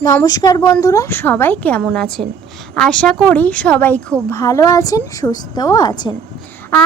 নমস্কার বন্ধুরা, সবাই কেমন আছেন? আশা করি সবাই খুব ভালো আছেন, সুস্থও আছেন।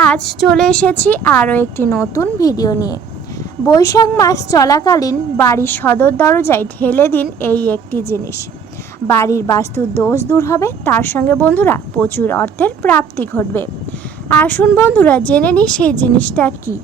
আজ চলে এসেছি আরও একটি নতুন ভিডিও নিয়ে। বৈশাখ মাস চলাকালীন বাড়ির সদর দরজায় ঢেলে দিন এই একটি জিনিস। বাড়ির বাস্তু দোষ দূর হবে, তার সঙ্গে বন্ধুরা প্রচুর অর্থের প্রাপ্তি ঘটবে। আসুন বন্ধুরা, জেনে নিই সেই জিনিসটা কী।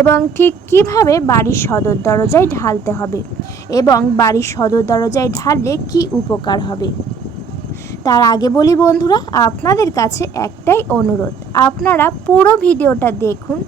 এবং ঠিক কীভাবে বাড়ির সদর দরজায় ঢালতে হবে এবং বাড়ির সদর দরজায় ঢাললে কি উপকার হবে? তার আগে বলি বন্ধুরা, আপনাদের কাছে একটাই অনুরোধ, আপনারা পুরো ভিডিওটা দেখুন,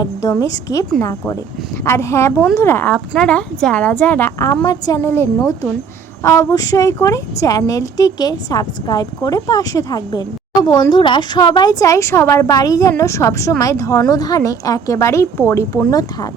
একদমই স্কিপ না করে। আর হ্যাঁ বন্ধুরা, আপনারা যারা যারা আমার চ্যানেলে নতুন, অবশ্যই করে চ্যানেলটিকে সাবস্ক্রাইব করে পাশে থাকবেন। বন্ধুরা, সবাই চায় সবার বাড়ি যেন সবসময় ধনধানে একেবারেই পরিপূর্ণ থাক।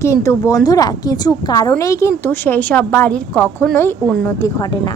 কিন্তু বন্ধুরা, কিছু কারণেই কিন্তু সেই সব বাড়ির কখনোই উন্নতি ঘটে না।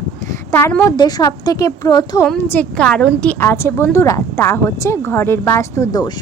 তার মধ্যে সবথেকে প্রথম যে কারণটি আছে বন্ধুরা, তা হচ্ছে ঘরের বাস্তু দোষ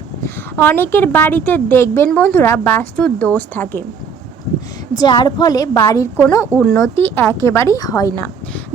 অনেকের বাড়িতে দেখবেন বন্ধুরা বাস্তু দোষ থাকে। যার ফলে বাড়ির কোনো উন্নতি একেবারেই হয় না।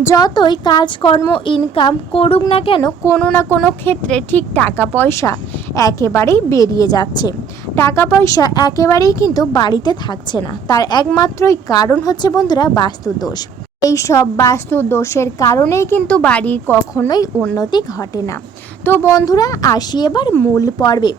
যতই কাজকর্ম ইনকাম করুক না কেন, কোনো না কোনো ক্ষেত্রে ঠিক টাকা পয়সা একেবারেই বেরিয়ে যাচ্ছে। টাকা পয়সা একেবারেই কিন্তু বাড়িতে থাকছে না। তার একমাত্রই কারণ হচ্ছে বন্ধুরা বাস্তু দোষ। এই সব বাস্তু দোষের কারণেই কিন্তু বাড়ির কখনোই উন্নতি ঘটে না। তো বন্ধুরা, আসি এবার মূল পর্বে।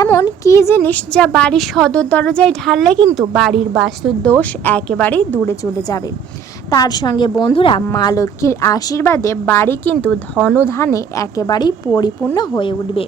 এমন কি জিনিস যা বাড়ির সদর দরজায় ঢাললে কিন্তু বাড়ির বাস্তুর দোষ একেবারেই দূরে চলে যাবে? তার সঙ্গে বন্ধুরা, মা লক্ষ্মীর আশীর্বাদে বাড়ি কিন্তু ধনধানে একেবারেই পরিপূর্ণ হয়ে উঠবে।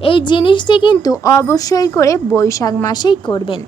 এই জিনিসটি কিন্তু অবশ্যই করে বৈশাখ মাসেই করবেন।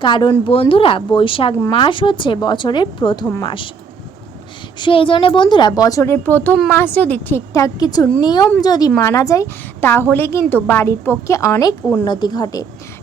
কারণ বন্ধুরা, বৈশাখ মাস হচ্ছে বছরের প্রথম মাস। সেই জন্য বন্ধুরা, বছরের প্রথম মাস যদি ঠিকঠাক কিছু নিয়ম যদি মানা যায়, তাহলে কিন্তু বাড়ির পক্ষে অনেক উন্নতি ঘটে।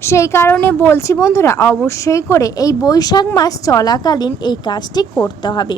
সেই কারণে বলছি বন্ধুরা, অবশ্যই করে এই বৈশাখ মাস চলাকালীন এই কাজটি করতে হবে।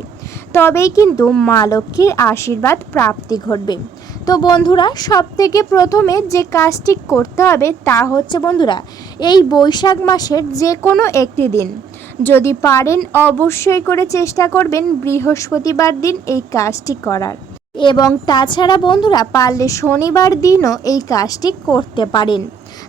তবেই কিন্তু মা লক্ষ্মীর আশীর্বাদ প্রাপ্তি ঘটবে। তো বন্ধুরা সব থেকে প্রথমে যে কাজটি করতে হবে তা হচ্ছে বন্ধুরা, এই বৈশাখ মাসের যে কোনো একটি দিন। যদি পারেন অবশ্যই করে চেষ্টা করবেন বৃহস্পতিবার দিন এই কাজটি করার। এবং তাছাড়া বন্ধুরা, পারলে শনিবার দিনও এই কাজটি করতে পারেন।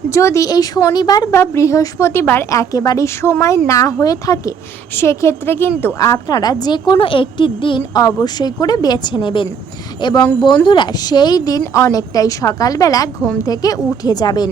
যদি এই শনিবার বা বৃহস্পতিবার একেবারেই সময় না হয়ে থাকে, সেক্ষেত্রে কিন্তু আপনারা যে কোনো একটি দিন অবশ্যই করে বেছে নেবেন। এবং বন্ধুরা, সেই দিন অনেকটাই সকালবেলা ঘুম থেকে উঠে যাবেন।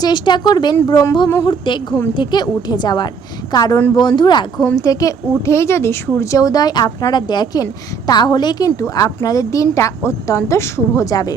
চেষ্টা করবেন ব্রহ্ম মুহূর্তে ঘুম থেকে উঠে যাওয়ার। কারণ বন্ধুরা, ঘুম থেকে উঠেই যদি সূর্য উদয় আপনারা দেখেন তাহলে কিন্তু আপনাদের দিনটা অত্যন্ত শুভ যাবে।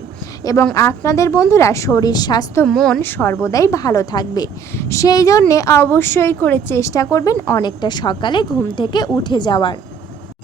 এবং আপনাদের বন্ধুরা, শরীর, স্বাস্থ্য, মন সর্বদাই ভালো থাকবে। সেই জন্যে অবশ্যই করে চেষ্টা করবেন অনেকটা সকালে ঘুম থেকে উঠে যাওয়ার।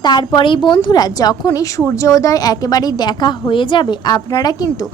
তারপরেই বন্ধুরা, যখনই সূর্য উদয় একেবারেই দেখা হয়ে যাবে, আপনারা কিন্তু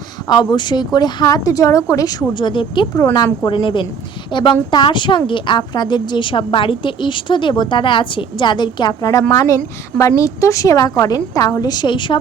অবশ্যই করে হাত জড়ো করে সূর্যদেবকে প্রণাম করে নেবেন। এবং তার সঙ্গে আপনাদের যেসব বাড়িতে ইষ্ট দেবতারা আছে, যাদেরকে আপনারা মানেন বা নিত্য সেবা করেন, তাহলে সেই সব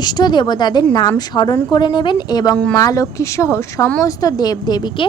ইষ্ট দেবতাদের নাম স্মরণ করে নেবেন এবং মা লক্ষ্মী সহ সমস্ত দেবদেবীকে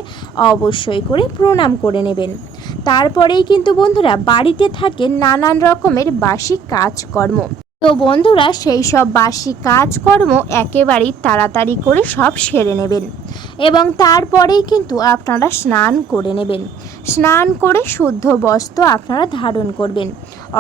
অবশ্যই করে প্রণাম করে নেবেন। তারপরেই কিন্তু বন্ধুরা বাড়িতে থাকে নানান রকমের বাসি কাজকর্ম। তো বন্ধুরা সেই সব বাসি কাজকর্ম একেবারেই তাড়াতাড়ি করে সব সেরে নেবেন এবং তারপরেই কিন্তু আপনারা স্নান করে নেবেন। স্নান করে শুদ্ধ বস্ত্র আপনারা ধারণ করবেন।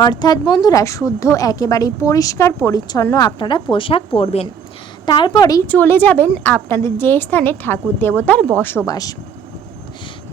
অর্থাৎ বন্ধুরা শুদ্ধ, একেবারেই পরিষ্কার, পরিচ্ছন্ন আপনারা পোশাক পরবেন। তারপরেই চলে যাবেন আপনাদের যে স্থানে ঠাকুর দেবতার বসবাস।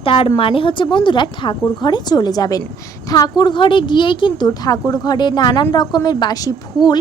তার মানে হচ্ছে বন্ধুরা ঠাকুর ঘরে চলে যাবেন। ঠাকুর ঘরে গিয়েই কিন্তু ঠাকুর ঘরে নানান রকমের বাসি ফুল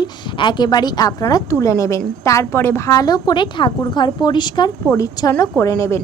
একেবারেই আপনারা তুলে নেবেন। তারপরে ভালো করে ঠাকুর ঘর পরিষ্কার পরিচ্ছন্ন করে নেবেন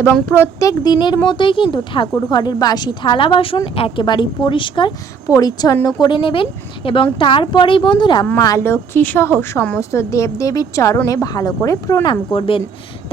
এবং প্রত্যেক দিনের মতোই কিন্তু ঠাকুর ঘরের বাসি থালা বাসন একেবারেই পরিষ্কার পরিচ্ছন্ন করে নেবেন এবং তারপরেই বন্ধুরা মা লক্ষ্মী সহ সমস্ত দেবদেবীর চরণে ভালো করে প্রণাম করবেন।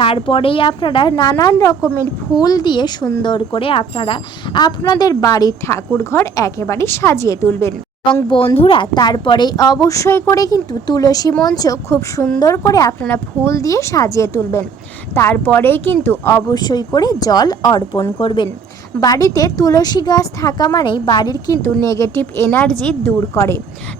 তারপরেই আপনারা নানান রকমের ফুল দিয়ে সুন্দর করে আপনারা আপনাদের বাড়ির ঠাকুর ঘর একেবারে সাজিয়ে তুলবেন। এবং বন্ধুরা, তারপরে অবশ্যই করে কিন্তু তুলসী মঞ্চ খুব সুন্দর করে আপনারা ফুল দিয়ে সাজিয়ে তুলবেন। তারপরেই কিন্তু অবশ্যই করে জল অর্পণ করবেন। বাড়িতে তুলসী গাছ থাকা মানেই বাড়ির কিন্তু নেগেটিভ এনার্জি দূর করে।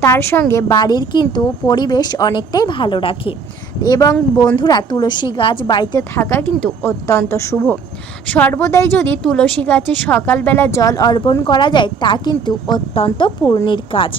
তার সঙ্গে বাড়ির কিন্তু পরিবেশ অনেকটাই ভালো রাখে। এবং বন্ধুরা, তুলসী গাছ বাড়িতে থাকা কিন্তু অত্যন্ত শুভ। সর্বদাই যদি তুলসী গাছে সকালবেলা জল অর্পণ করা যায়, তা কিন্তু অত্যন্ত পূর্ণির কাজ।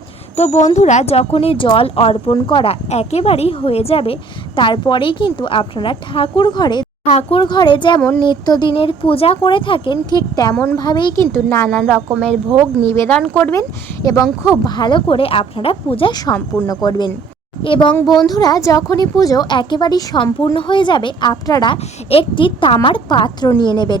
তো বন্ধুরা, যখনই জল অর্পণ করা একেবারেই হয়ে যাবে, তারপরেই কিন্তু আপনারা ঠাকুর ঘরে ঠাকুর ঘরে যেমন নিত্যদিনের পূজা করে থাকেন, ঠিক তেমনভাবেই কিন্তু নানান রকমের ভোগ নিবেদন করবেন এবং খুব ভালো করে আপনারা পূজা সম্পূর্ণ করবেন। এবং বন্ধুরা, যখনই পুজো একেবারেই সম্পূর্ণ হয়ে যাবে, আপনারা একটি তামার পাত্র নিয়ে নেবেন।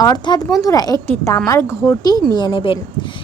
অর্থাৎ বন্ধুরা, একটি তামার ঘটি নিয়ে নেবেন।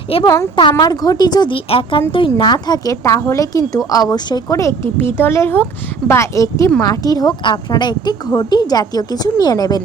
এবং তামার ঘটি যদি একান্তই না থাকে, তাহলে কিন্তু অবশ্যই করে একটি পিতলের হোক বা একটি মাটির হোক, আপনারা একটি ঘটি জাতীয় কিছু নিয়ে নেবেন।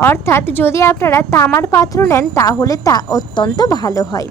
অর্থাৎ যদি আপনারা তামার পাত্র নেন, তাহলে তা অত্যন্ত ভালো হয়।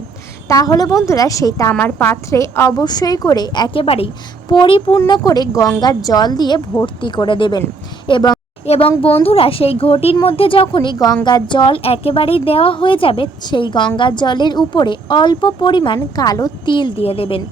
তাহলে বন্ধুরা, সেই তামার পাত্রে অবশ্যই করে একেবারেই পরিপূর্ণ করে গঙ্গার জল দিয়ে ভর্তি করে দেবেন। এবং এবং বন্ধুরা, সেই ঘটির মধ্যে যখনই গঙ্গার জল একেবারেই দেওয়া হয়ে যাবে, সেই গঙ্গার জলের উপরে অল্প পরিমাণ কালো তিল দিয়ে দেবেন।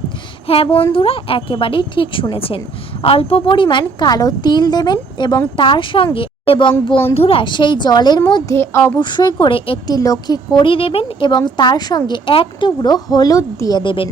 হ্যাঁ বন্ধুরা, একেবারেই ঠিক শুনেছেন। অল্প পরিমাণ কালো তিল দেবেন এবং তার সঙ্গে এবং বন্ধুরা সেই জলের মধ্যে অবশ্যই করে একটি লক্ষ্মী কড়ি দেবেন এবং তার সঙ্গে এক টুকরো হলুদ দিয়ে দেবেন।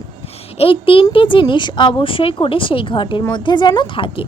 এই তিনটি জিনিস অবশ্যই করে সেই ঘটের মধ্যে যেন থাকে।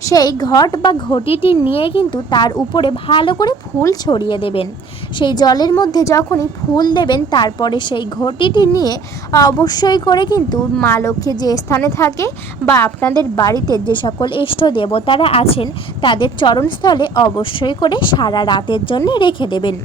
সেই ঘট বা ঘটিটি নিয়ে কিন্তু তার উপরে ভালো করে ফুল ছড়িয়ে দেবেন। সেই জলের মধ্যে যখনই ফুল দেবেন, তারপরে সেই ঘটিটি নিয়ে অবশ্যই করে কিন্তু মা লক্ষ্মী যে স্থানে থাকে বা আপনাদের বাড়িতে যে সকল ইষ্ট দেবতারা আছেন, তাদের চরণস্থলে অবশ্যই করে সারা রাতের জন্য রেখে দেবেন।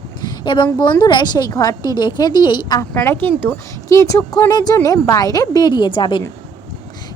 এবং বন্ধুরা, সেই ঘরটি রেখে দিয়েই আপনারা কিন্তু কিছুক্ষণের জন্য বাইরে বেরিয়ে যাবেন।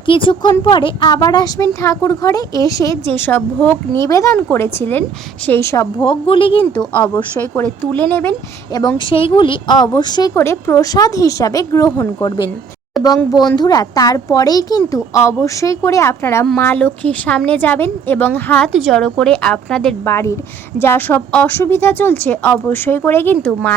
কিছুক্ষণ পরে আবার আসবেন ঠাকুর ঘরে এসে যেসব ভোগ নিবেদন করেছিলেন, সেই সব ভোগগুলি কিন্তু অবশ্যই করে তুলে নেবেন এবং সেইগুলি অবশ্যই করে প্রসাদ হিসাবে গ্রহণ করবেন। এবং বন্ধুরা, তারপরেই কিন্তু অবশ্যই করে আপনারা মা লক্ষ্মীর সামনে যাবেন এবং হাত জড়ো করে আপনাদের বাড়ির যা সব অসুবিধা চলছে, অবশ্যই করে কিন্তু মা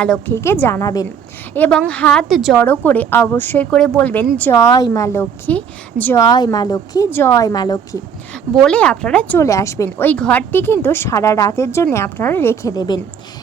লক্ষ্মীকে জানাবেন। এবং হাত জড়ো করে অবশ্যই করে বলবেন, জয় মা লক্ষ্মী, জয় মা লক্ষ্মী, জয় মা লক্ষ্মী। বলে আপনারা চলে আসবেন। ওই ঘরটি কিন্তু সারা রাতের জন্য আপনারা রেখে দেবেন।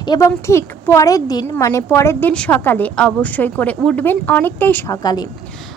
এবং ঠিক পরের দিন মানে পরের দিন সকালে অবশ্যই করে উঠবেন, অনেকটাই সকালে।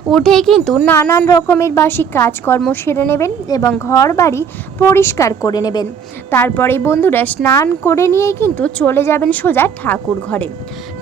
উঠেই কিন্তু নানান রকমের বাসি কাজকর্ম সেরে নেবেন এবং ঘর বাড়ি পরিষ্কার করে নেবেন। তারপরে বন্ধুরা স্নান করে নিয়ে কিন্তু চলে যাবেন সোজা ঠাকুর ঘরে।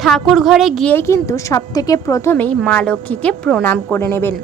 ঠাকুর ঘরে গিয়ে কিন্তু সব থেকে প্রথমেই মা লক্ষ্মীকে প্রণাম করে নেবেন।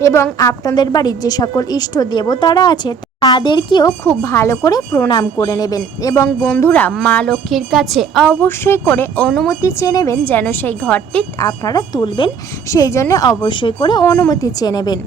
এবং আপনাদের বাড়ির যে সকল ইষ্ট দেবতারা আছে তাদেরকেও খুব ভালো করে প্রণাম করে নেবেন এবং বন্ধুরা, মা লক্ষ্মীর কাছে অবশ্যই করে অনুমতি চেয়ে নেবেন যেন সেই ঘরটি আপনারা তুলবেন। সেই জন্য অবশ্যই করে অনুমতি চেয়ে নেবেন।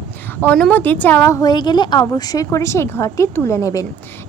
অনুমতি চাওয়া হয়ে গেলে অবশ্যই করে সেই ঘরটি তুলে নেবেন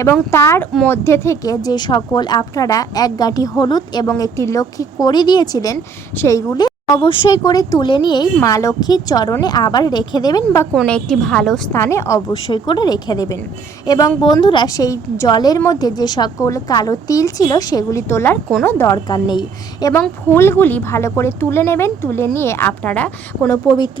এবং তার মধ্যে থেকে যে সকল আপনারা এক গাঁটি হলুদ এবং একটি লক্ষ্মী করি দিয়েছিলেন, সেইগুলি অবশ্যই করে তুলে নিয়েই মা লক্ষ্মীর চরণে আবার রেখে দেবেন বা কোনো একটি ভালো স্থানে অবশ্যই করে রেখে দেবেন। এবং বন্ধুরা, সেই জলের মধ্যে যে সকল কালো তিল ছিল, সেগুলি তোলার কোনো দরকার নেই। এবং ফুলগুলি ভালো করে তুলে নেবেন, তুলে নিয়ে আপনারা কোনো পবিত্র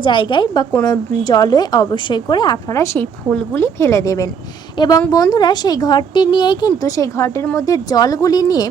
জায়গায় বা কোনো জলে অবশ্যই করে আপনারা সেই ফুলগুলি ফেলে দেবেন। এবং বন্ধুরা, সেই ঘরটি নিয়েই কিন্তু, সেই ঘরটির মধ্যে জলগুলি নিয়ে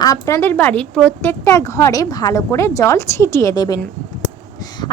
আপনাদের বাড়ির প্রত্যেকটা ঘরে ভালো করে জল ছিটিয়ে দেবেন।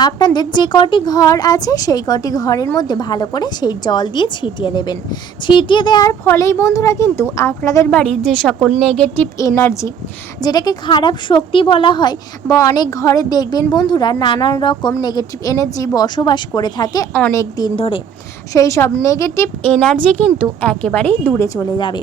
আপনাদের যে কটি ঘর আছে, সেই কটি ঘরের মধ্যে ভালো করে সেই জল দিয়ে ছিটিয়ে দেবেন ছিটিয়ে দেওয়ার ফলেই বন্ধুরা কিন্তু আপনাদের বাড়ির যে সকল নেগেটিভ এনার্জি যেটাকে খারাপ শক্তি বলা হয়, বা অনেক ঘরে দেখবেন বন্ধুরা নানান রকম নেগেটিভ এনার্জি বসবাস করে থাকে অনেক দিন ধরে। সেই সব নেগেটিভ এনার্জি কিন্তু একেবারেই দূরে চলে যাবে।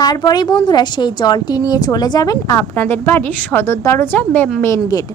তারপরেই বন্ধুরা সেই জলটি নিয়ে চলে যাবেন আপনাদের বাড়ির সদর দরজা মেন গেট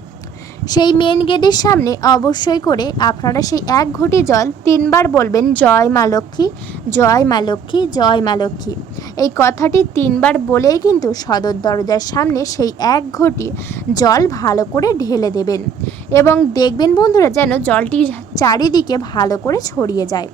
সেই মেন গেটের সামনে অবশ্যই করে আপনারা সেই এক ঘটি জল তিনবার বলবেন, জয় মা লক্ষ্মী, জয় মা লক্ষ্মী, জয় মা লক্ষ্মী। এই কথাটি তিনবার বলেই কিন্তু সদর দরজার সামনে সেই এক ঘটি জল ভালো করে ঢেলে দেবেন। এবং দেখবেন বন্ধুরা যেন জলটি চারিদিকে ভালো করে ছড়িয়ে যায়।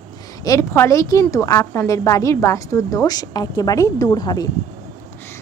এর ফলেই কিন্তু আপনাদের বাড়ির বাস্তুর দোষ একেবারেই দূর হবে।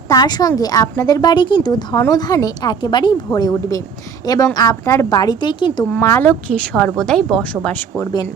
তার সঙ্গে আপনাদের বাড়ি কিন্তু ধনধানে একেবারেই ভরে উঠবে এবং আপনার বাড়িতেই কিন্তু মা লক্ষ্মী সর্বদাই বসবাস করবেন।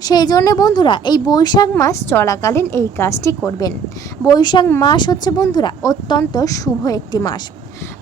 সেই জন্য বন্ধুরা এই বৈশাখ মাস চলাকালীন এই কাজটি করবেন। বৈশাখ মাস হচ্ছে বন্ধুরা অত্যন্ত শুভ একটি মাস।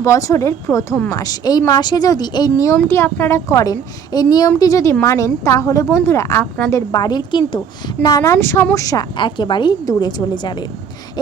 বছরের প্রথম মাস। এই মাসে যদি এই নিয়মটি আপনারা করেন, এই নিয়মটি যদি মানেন, তাহলে বন্ধুরা আপনাদের বাড়ির কিন্তু নানান সমস্যা একেবারেই দূরে চলে যাবে।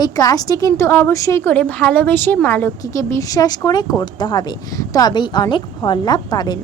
এই কাজটি কিন্তু অবশ্যই করে ভালোবেসে মা লক্ষ্মীকে বিশ্বাস করে করতে হবে, তবেই অনেক ফল লাভ পাবেন।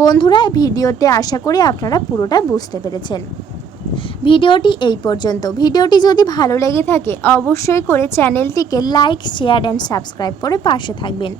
বন্ধুরা ভিডিওতে আশা করি আপনারা পুরোটা বুঝতে পেরেছেন। ভিডিওটি এই পর্যন্ত। ভিডিওটি যদি ভালো লেগে থাকে, অবশ্যই করে চ্যানেলটিকে লাইক, শেয়ার, অ্যান্ড সাবস্ক্রাইব করে পাশে থাকবেন।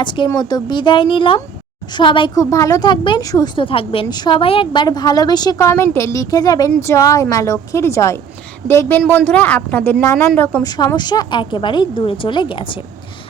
আজকের মতো বিদায় নিলাম। সবাই খুব ভালো থাকবেন, সুস্থ থাকবেন। সবাই একবার ভালোবেসে কমেন্টে লিখে যাবেন, জয় মা লক্ষ্মীর জয়। দেখবেন বন্ধুরা, আপনাদের নানান রকম সমস্যা একেবারেই দূরে চলে গেছে।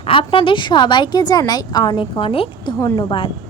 আপনাদের সবাইকে জানাই অনেক অনেক ধন্যবাদ।